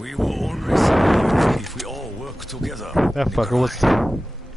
We will only survive if we all work together. That fucker was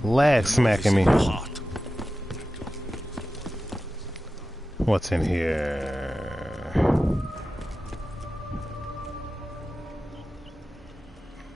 lag smacking me. Hot. What's in here?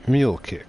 Mule kick.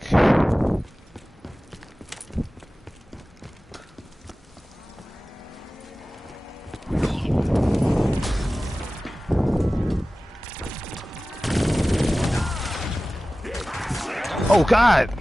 Oh God!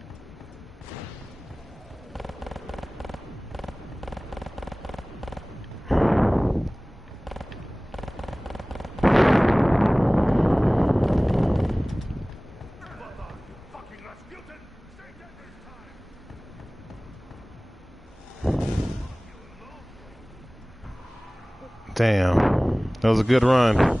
Damn. That was a good run.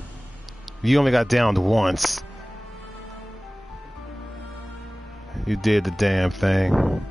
You only got downed once. You did the damn thing.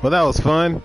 Well, that was fun.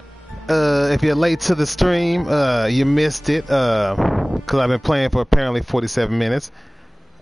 Uh, if you're late to the stream, uh, you missed it. Uh, cause I've been playing for apparently 47 minutes.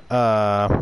Uh,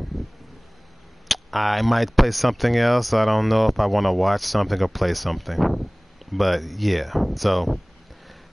I might play something else. I don't know if I want to watch something or play something. But yeah, so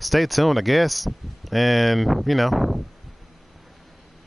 stay tuned, I guess. And, you know,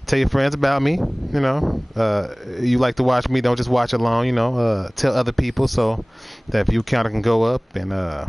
tell your friends about me. You know, uh, you like to watch me, don't just watch alone, you know, uh, tell other people so that view counter can go up and uh,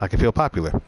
I can feel popular.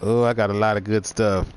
Oh, I got a lot of good stuff.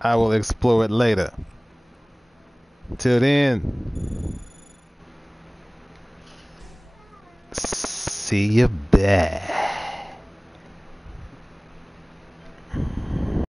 I will explore it later. Till then, see you back.